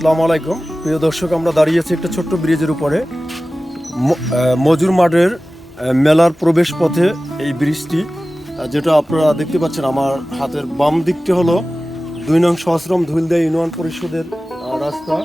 আসসালামু আলাইকুম। প্রিয় দর্শক, আমরা দাঁড়িয়ে আছি একটা ছোট্ট ব্রিজের উপরে। মজুর মাঠের মেলার প্রবেশ পথে এই ব্রিজটি যেটা আপনারা দেখতে পাচ্ছেন, আমার হাতের বাম দিকটি হলো দুই নং সহস্রম ধুলদা ইউনিয়ন পরিষদের রাস্তা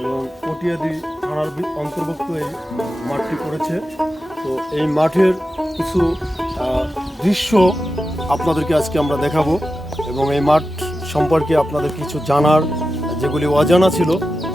এবং পটিয়াদি থানার অন্তর্ভুক্ত এই মাঠটি পড়েছে। তো এই মাঠের কিছু দৃশ্য আপনাদেরকে আজকে আমরা দেখাবো এবং এই মাঠ সম্পর্কে আপনাদের কিছু জানার যেগুলি অজানা ছিল,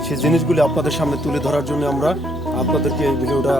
সেই জিনিসগুলি আপনাদের সামনে তুলে ধরার জন্য আমরা আপনাদেরকে এই ভিডিওটা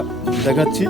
দেখাচ্ছি।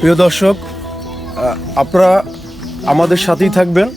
প্রিয় দর্শক আপনারা আমাদের সাথেই থাকবেন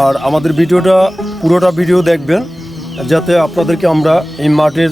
আর আমাদের ভিডিওটা, পুরোটা ভিডিও দেখবেন, যাতে আপনাদেরকে আমরা এই মাঠের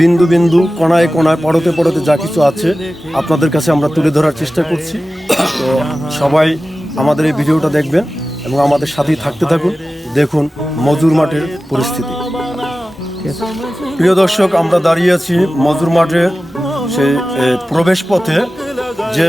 বিন্দু বিন্দু, কোনায় কোনায় পড়তে পড়তে যা কিছু আছে আপনাদের কাছে আমরা তুলে ধরার চেষ্টা করছি। তো সবাই আমাদের এই ভিডিওটা দেখবেন এবং আমাদের সাথেই থাকতে থাকুন। দেখুন মজুর মাঠের পরিস্থিতি। প্রিয় দর্শক আমরা দাঁড়িয়ে আছি মজুর মাঠের সেই এ, প্রবেশ পথে যে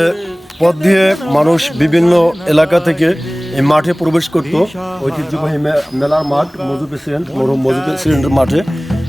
পথ দিয়ে মানুষ বিভিন্ন এলাকা থেকে এই মাঠে প্রবেশ করত ঐতিহ্যবাহী মে- মেলার মাঠ মজু প্রেসিডেন্ট মরহুম মজু প্রেসিডেন্টের মাঠে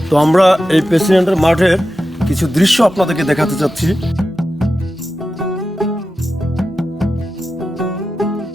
তো আমরা এই প্রেসিডেন্টের মাঠের কিছু দৃশ্য আপনাদেরকে দেখাতে চাচ্ছি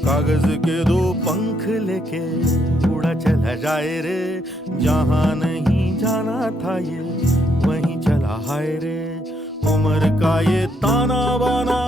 कागज के दो पंख लेके उड़ा चला जाए रे जहाँ नहीं जाना था ये वहीं चला हाय रे उम्र का ये ताना बाना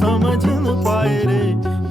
समझ न पाए रे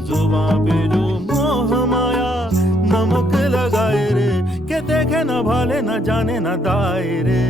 जुबा पे जो मोह माया नमक लगाए रे के देखे न भाले न जाने न दाए रे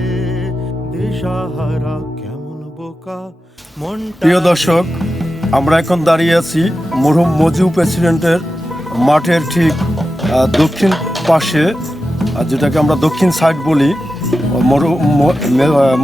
दिशाहारा কেমন বোকা মনটা প্রিয় দর্শক আমরা এখন দাঁড়িয়ে আছি মরহুম মজু প্রেসিডেন্টের মাঠের ঠিক আহ, দক্ষিণ পাশে আহ, যেটাকে আমরা দক্ষিণ সাইড বলি মরহু- ম- মে- আহ,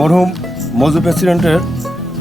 মরহুম মজু প্রেসিডেন্টের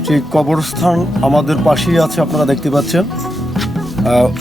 ঠিক কবরস্থান আমাদের পাশেই আছে আপনারা দেখতে পাচ্ছেন।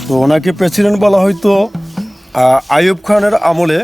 তো ওনাকে প্রেসিডেন্ট বলা হয়তো আহ, আইয়ুব খানের আমলে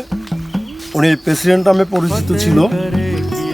উনি প্রেসিডেন্ট নামে পরিচিত ছিল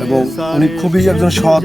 এবং উনি খুবই একজন সৎ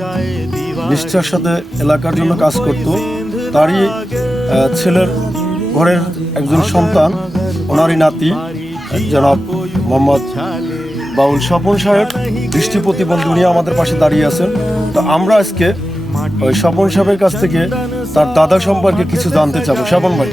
নিষ্ঠার সাথে এলাকার জন্য কাজ করত। তারই ছেলের ঘরের একজন সন্তান ওনারই নাতি জনাব মোহাম্মদ বাউল স্বপন সাহেব, দৃষ্টি প্রতিবন্ধী উনি আমাদের পাশে দাঁড়িয়ে আছেন। তো আমরা আজকে ওই স্বপন সাহেবের কাছ থেকে তার দাদা সম্পর্কে কিছু জানতে চাবো। স্বপন ভাই,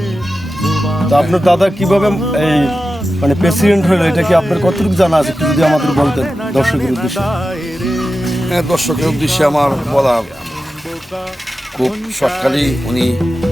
তো আপনার দাদা কীভাবে এই মানে প্রেসিডেন্ট হলো, এটা কি আপনার কতটুকু জানা আছে? যদি আমাদের বলতেন দর্শকের উদ্দেশ্যে। হ্যাঁ দর্শকের উদ্দেশ্যে আমার বলা খুব শর্টকালি উনি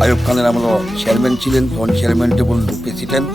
আয়ুব খানের আমল চেয়ারম্যান ছিলেন। তখন চেয়ারম্যানটে বলল প্রেসিডেন্ট।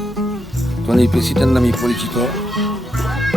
তখন এই প্রেসিডেন্ট নামে পরিচিত।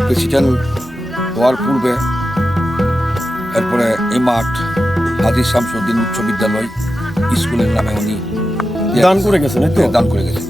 প্রেসিডেন্ট হওয়ার পূর্বে এরপরে এই মাঠ হাজির শামসুদ্দিন উচ্চ বিদ্যালয় স্কুলের নামে উনি দান করে গেছেন এই দান করে গেছেন।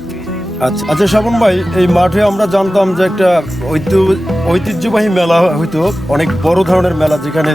আচ্ছা আচ্ছা স্বপন ভাই এই মাঠে আমরা জানতাম যে একটা ঐতিহ্য- ঐতিহ্যবাহী মেলা হয়তো অনেক বড় ধরনের মেলা যেখানে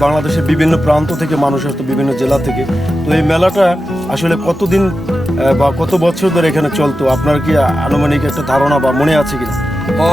বাংলাদেশের বিভিন্ন প্রান্ত থেকে মানুষ আসতো বিভিন্ন জেলা থেকে। তো এই মেলাটা আসলে কতদিন বা কত বছর ধরে এখানে চলতো? আপনার কি আনুমানিক একটা ধারণা বা মনে আছে কিনা?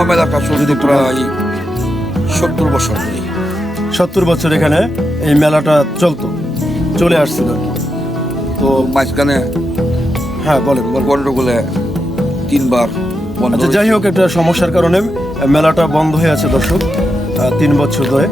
মেলাটা চলতে প্রায় সত্তর বছর ধরে সত্তর বছর এখানে এই মেলাটা চলতো চলে আসছিল। তো মাঝখানে হ্যাঁ বলেন। গন্ডগোলে তিনবার আচ্ছা যাই হোক একটা সমস্যার কারণে মেলাটা বন্ধ হয়ে আছে দর্শক। তিন বছর ধরে।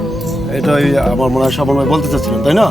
এটাই আমার মনে হয় ভাই বলতে চাচ্ছিলাম তাই না?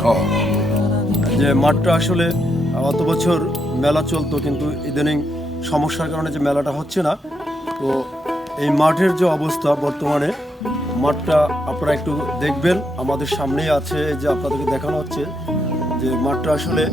যে মাঠটা আসলে অত বছর মেলা চলতো, কিন্তু ইদানিং সমস্যার কারণে যে মেলাটা হচ্ছে না, তো এই মাঠের যে অবস্থা বর্তমানে, মাঠটা আপনারা একটু দেখবেন। আমাদের সামনেই আছে যে আপনাদেরকে দেখানো হচ্ছে যে মাঠটা আসলে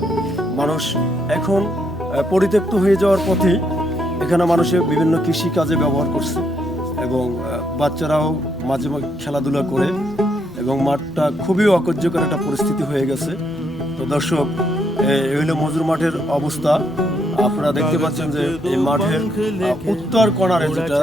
মানুষ এখন পরিত্যক্ত হয়ে যাওয়ার পথেই এখানে মানুষে বিভিন্ন কৃষি কাজে ব্যবহার করছে এবং বাচ্চারাও মাঝে মাঝে খেলাধুলা করে এবং মাঠটা খুবই অকর্যকর একটা পরিস্থিতি হয়ে গেছে। তো দর্শক হলো মজুর মাঠের অবস্থা। আপনারা দেখতে পাচ্ছেন যে এই মাঠের উত্তর কোণারে যেটা,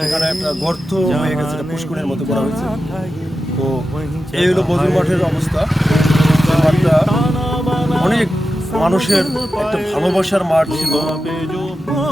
সেখানে একটা গর্ত হয়ে গেছে পুষ্করের মতো করা হয়েছে। তো এই হলো মজুর মাঠের অবস্থা। মাঠটা অনেক মানুষের একটা ভালোবাসার মাঠ ছিল।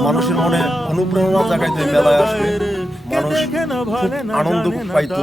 মানুষের মনে অনুপ্রেরণা জাগাইতে মেলায় আসবে। মানুষ আনন্দ পাইতো।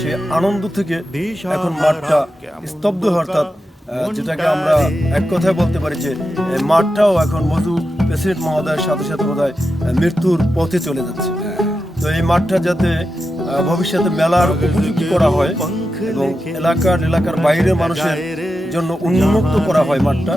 সে আনন্দ থেকে এখন মাঠটা স্তব্ধ অর্থাৎ যেটাকে আমরা এক কথায় বলতে পারি যে মাঠটাও এখন মধু প্রেসিডেন্ট মহোদয়ের সাথে সাথে বোধ মৃত্যুর পথে চলে যাচ্ছে। তো এই মাঠটা যাতে ভবিষ্যতে মেলার উপযুক্ত করা হয় এবং এলাকার এলাকার বাইরের মানুষের জন্য উন্মুক্ত করা হয় মাঠটা,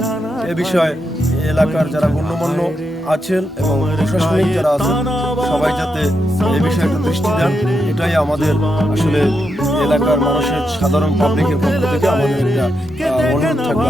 এ বিষয়ে এলাকার যারা গণ্যমান্য আছেন এবং প্রশাসনিক যারা আছেন, সবাই যাতে এই বিষয়ে একটা দৃষ্টি দেন, এটাই আমাদের আসলে এলাকার মানুষের সাধারণ পাবলিকের পক্ষ থেকে আমাদের একটা অনুরোধ থাকবে